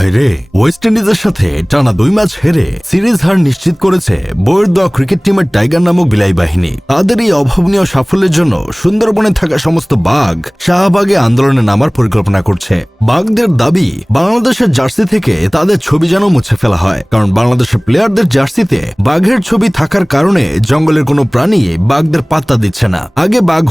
ভাইরে ওয়েস্ট ইন্ডিজের সাথে টানা দুই ম্যাচ হেরে সিরিজ হার নিশ্চিত করেছে বইয়ের দেওয়া ক্রিকেট টিমের টাইগার নামক বিলাই বাহিনী। তাদের এই অভাবনীয় সাফল্যের জন্য সুন্দরবনে থাকা সমস্ত বাঘ শাহবাগে আন্দোলনে নামার পরিকল্পনা করছে। বাঘদের দাবি, বাংলাদেশের জার্সি থেকে তাদের ছবি যেন মুছে ফেলা হয়। কারণ বাংলাদেশের প্লেয়ারদের জার্সিতে বাঘের ছবি থাকার কারণে জঙ্গলের কোনো প্রাণী বাঘদের পাত্তা দিচ্ছে না। আগে বাঘ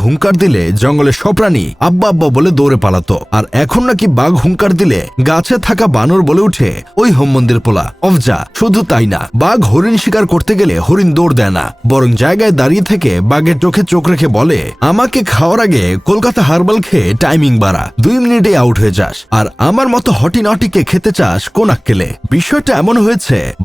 হুঙ্কার দিলে জঙ্গলের সব প্রাণী আব্বা আব্বা বলে দৌড়ে পালাতো। আর এখন নাকি বাঘ হুঙ্কার দিলে গাছে থাকা বানর বলে উঠে, ওই হোম মন্দির পোলা, অফজা, শুধু তাই না, বাঘ হরিণ শিকার করতে গেলে হরিণ দৌড় দেয় না। বরং জায়গায় দাঁড়িয়ে থেকে বাঘের চোখে চোখ রেখে বলে, আমাকে খাওয়ার আগে কলকাতা হার্বাল খেয়ে টাইমিং বাড়া, দুই মিনিটে আউট হয়ে যাস। আর আমার মতো হটি নটিকে খেতে চাস কোন আক্কেলে বিষয়টা এমন হয়েছে,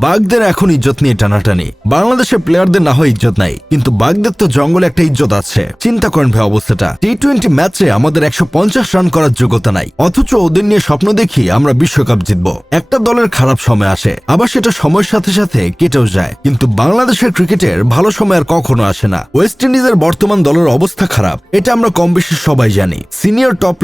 বাঘদের এখন ইজ্জত নিয়ে টানাটানি। বাংলাদেশের প্লেয়ারদের না হয় ইজ্জত নাই, কিন্তু বাঘদের তো জঙ্গলে একটা ইজ্জত আছে। চিন্তা করেন ভাই অবস্থাটা। টি টোয়েন্টি ম্যাচে আমাদের একশো পঞ্চাশ রান করার যোগ্যতা নাই। অথচ ওদের নিয়ে স্বপ্ন দেখি আমরা বিশ্বকাপ জিতবো। একটা দলের খারাপ সময় আসে, আবার সেটা সময়ের সাথে সাথে কেটেও যায়। কিন্তু বাংলাদেশের ক্রিকেটের ভালো সময় আর কখনো আসে না। ওয়েস্ট ইন্ডিজের বর্তমান দলের অবস্থা খারাপ, এটা আমরা কম বেশি সবাই জানি। সিনিয়র টপ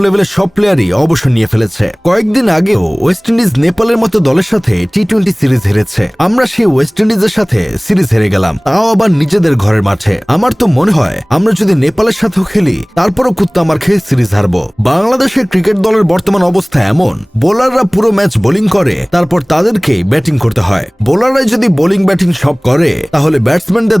লেভেলের সব প্লেয়ারই অবসর নিয়ে ফেলেছে। কয়েকদিন আগেও ওয়েস্ট ইন্ডিজ নেপালের মতো দলের সাথে টি টোয়েন্টি সিরিজ হেরেছে। আমরা সেই ওয়েস্ট ইন্ডিজের সাথে সিরিজ হেরে গেলাম, তাও আবার নিজেদের ঘরের মাঠে। আমার তো মনে হয়, আমরা যদি নেপালের সাথেও খেলি, তারপরও কুত্তা আমার খেয়ে সিরিজ হারবো। বাংলাদেশের ক্রিকেট দলের বর্তমান অবস্থা এমন, বোলাররা পুরো ম্যাচ বোলিং করে, তারপর তাদেরকে ব্যাটিং করতে হয়। বোলাররাই যদি বোলিং ব্যাটিং সব করে, তাহলে ব্যাটসম্যানদের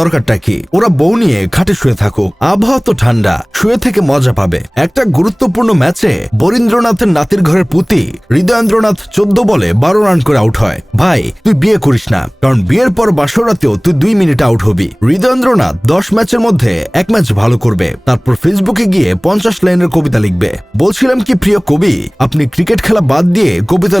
দরকারটা কি? ওরা বউ নিয়ে খাটে শুয়ে থাকুক। আবহাওয়া তো ঠান্ডা, শুয়ে থেকে মজা পাবে। একটা গুরুত্বপূর্ণ ম্যাচে বরীন্দ্রনাথের নাতির ঘরের পুতি হৃদয়েন্দ্রনাথ চোদ্দ বলে বারো রান করে আউট হয়। ভাই, তুই বিয়ে করিস না, কারণ বিয়ের পর বাসরাতেও তুই দুই মিনিট আউট হবি। হৃদয়েন্দ্রনাথ দশ ম্যাচের মধ্যে এক ম্যাচ ভালো করবে, তারপর ফেসবুকে গিয়ে পঞ্চাশ লাইনের কবিতা লিখবে। বলছিলাম কি, প্রিয় কবি, আপনি ক্রিকেট খেলা বাদ দিয়ে কবিতা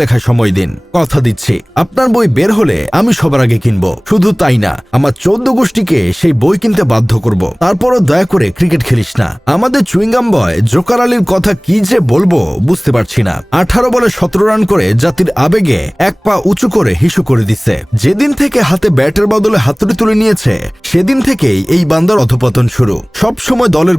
লেখায় সময় দিন। কথা দিচ্ছি, আপনার বই বের হলে আমি সবার আগে কিনবো। শুধু তাই না, আমার চৌদ্দ গোষ্ঠীকে সেই বই কিনতে বাধ্য করব। তারপরও দয়া করে ক্রিকেট খেলিস না। আমাদের চুইংগাম বয় জোকার আলীর কথা কি যে বলব বুঝতে পারছি না। আঠারো বলে সতেরো রান করে জাতির আবেগে এক পা উঁচু করে হিসু করে দিচ্ছে। যেদিন থেকে হাতে ব্যাটের বদলে হাতুড়ি তুলে নিয়েছে, সেদিন থেকেই এই বান্দার অধপতন শুরু। সব সময় দলের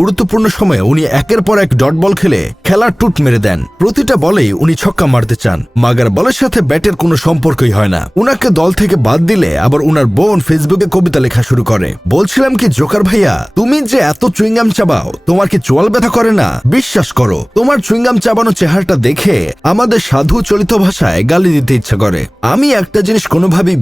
গুরুত্বপূর্ণ সময়ে উনি একের পর এক ডট বল খেলে খেলার টুট মেরে দেন। প্রতিটা বলেই উনি ছক্কা মারতে চান। মাগার বলের সাথে ব্যাটের কোনো সম্পর্কই হয় না। উনাকে দল থেকে বাদ দিলে আবার উনার বোন ফেসবুকে কবিতা লেখা শুরু করে। বলছিলাম কি, জোকার ভাইয়া, তুমি যে এত চুইংগাম চাবাও, তোমার কি চোয়াল ব্যথা করে না? বিশ্বাস করো, তোমার চুইংগাম চাবানো চেহারাটা দেখে আমাদের সাধু চলিত ভাষায় গালি দিতে ইচ্ছা করে। আমি একটা জিনিস কোনোভাবেই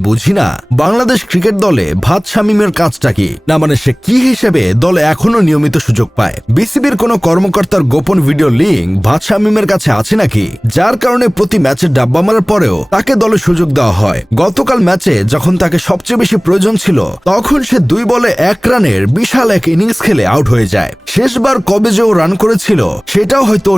বুঝি না, বাংলাদেশ ক্রিকেট দলে ভাত শামিমের কাজটা কি? না মানে সে কি হিসেবে দলে এখনও নিয়মিত সুযোগ পায়? বিসিবির কোনো কর্মকর্তার গোপন ভিডিও লিঙ্ক ভাত শামিমের কাছে আছে নাকি? যার কারণে প্রতি ম্যাচের ডাব্বা মারার পরেও তাকে দলে সুযোগ দেওয়া হয়। গতকাল ম্যাচে যখন তাকে সবচেয়ে বেশি প্রয়োজন ছিল, তখন সে দুই বলে এক রানের বিশাল এক ইনিংস খেলে আউট হয়ে যায়। শেষবার কবে যে ও রান করেছিল, সেটাও হয়তো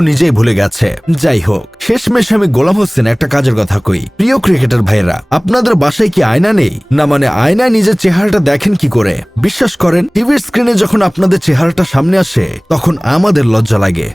নিজেই ভুলে গেছে। যাই হোক, শেষমেশ আমি গোলাম হোসেন একটা কাজের কথা কই। প্রিয় ক্রিকেটার ভাইরা আপনাদের বাসায় কি আয়না নেই? না মানে আয়নায় নিজের চেহারাটা দেখেন কি করে? বিশ্বাস করেন, টিভির স্ক্রিনে যখন আপনাদের চেহারাটা সামনে আসে, তখন আমাদের লজ্জা লাগে।